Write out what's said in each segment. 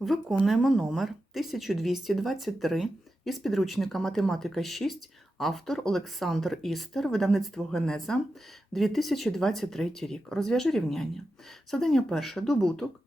Виконуємо номер 1223 із підручника Математика 6, автор Олександр Істер, видавництво Генеза, 2023 рік. Розв'яжи рівняння. Задання перше. Добуток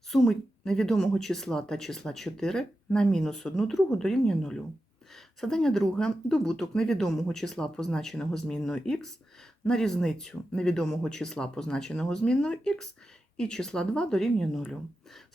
суми невідомого числа та числа 4 на мінус 1 другу дорівнює 0. Задання друге. Добуток невідомого числа, позначеного змінною х, на різницю невідомого числа, позначеного змінною х, і числа 2 дорівнює 0.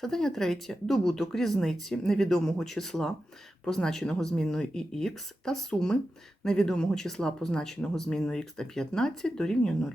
Задання третє. Добуток різниці невідомого числа, позначеного змінною х, та суми невідомого числа, позначеного змінною х та 15 дорівнює 0.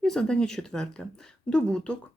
І задання четверте. Добуток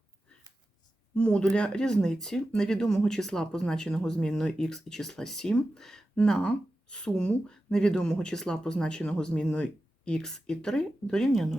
модуля різниці невідомого числа, позначеного змінною х і числа 7, на суму невідомого числа, позначеного змінною х і 3 дорівнює 0.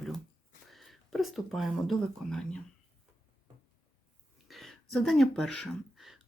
Приступаємо до виконання. Завдання перше.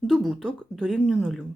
Добуток дорівнює нулю.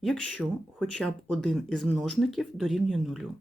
Якщо хоча б один із множників дорівнює нулю.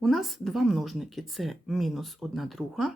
У нас два множники це мінус 1 друга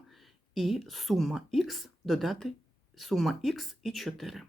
і сума х додати сума х і 4.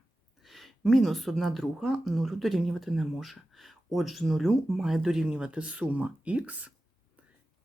Мінус 1 друга нулю дорівнювати не може. Отже, нулю має дорівнювати сума х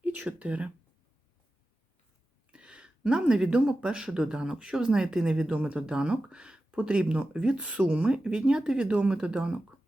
і 4. Нам невідомо перший доданок. Щоб знайти невідомий доданок, потрібно від суми відняти відомий доданок.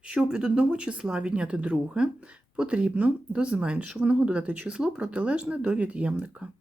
Щоб від одного числа відняти друге, потрібно до зменшуваного додати число протилежне до від'ємника.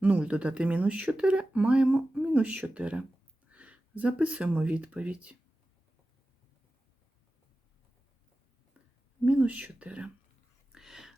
0 додати мінус 4 маємо мінус 4. Записуємо відповідь. Мінус 4.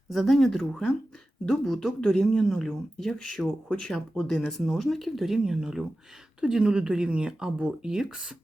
Задання друге. Добуток дорівнює нулю, якщо хоча б один із множників дорівнює нулю. Тоді нулю дорівнює або х,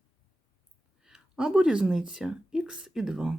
або різниця х і 2.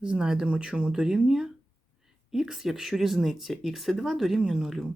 Знайдемо, чому дорівнює х, якщо різниця х і 2 дорівнює нулю.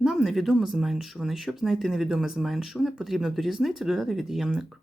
Нам невідомо зменшуване. Щоб знайти невідоме зменшуване, потрібно до різниці додати від'ємник.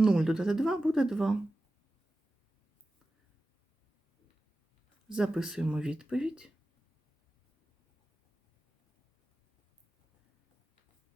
Нуль додати 2 буде 2. Записуємо відповідь.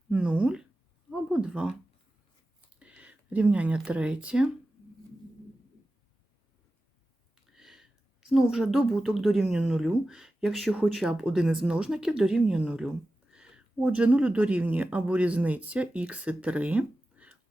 0 або 2. Рівняння третє. Знову ж добуток дорівнює нулю, якщо хоча б один із множників дорівнює нулю. Отже, нулю дорівнює або різниця х і 3,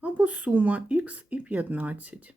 або сума х і 15.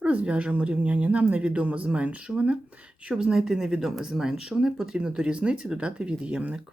Розв'яжемо рівняння. Нам невідомо зменшуване. Щоб знайти невідоме зменшуване, потрібно до різниці додати від'ємник.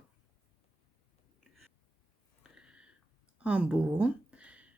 Або,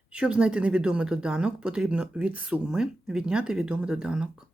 щоб знайти невідомий доданок, потрібно від суми відняти відомий доданок.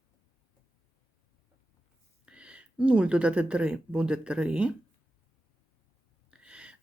0 додати 3 буде 3.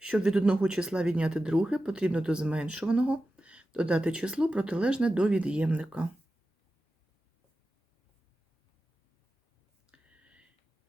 Щоб від одного числа відняти друге, потрібно до зменшуваного додати число протилежне до від'ємника.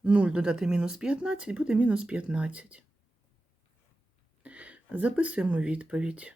0 додати мінус 15 буде мінус 15. Записуємо відповідь.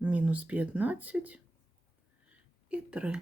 Мінус 15 і 3.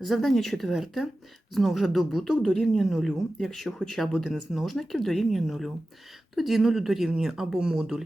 Завдання четверте. Знову ж добуток дорівнює нулю, якщо хоча б один із множників дорівнює нулю. Тоді нулю дорівнює або модуль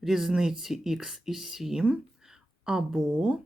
різниці х і 7, або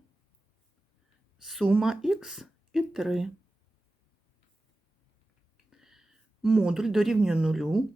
сума х і 3. Модуль дорівнює нулю,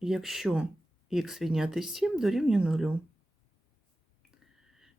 якщо х відняти 7 дорівнює нулю.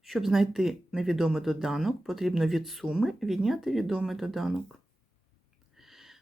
Щоб знайти невідомий доданок, потрібно від суми відняти відомий доданок.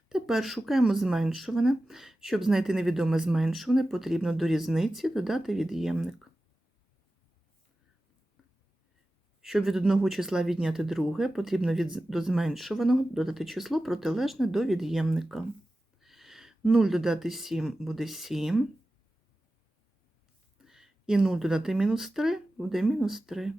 Тепер шукаємо зменшуване. Щоб знайти невідоме зменшуване, потрібно до різниці додати від'ємник. Щоб від одного числа відняти друге, потрібно від, до зменшуваного додати число протилежне до від'ємника. 0 додати 7 буде 7. І 0 додати мінус 3 буде мінус 3.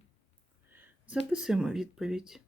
Записуємо відповідь.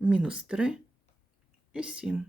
Мінус 3 і 7.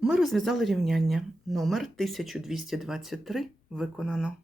Ми розв'язали рівняння. Номер 1223 виконано.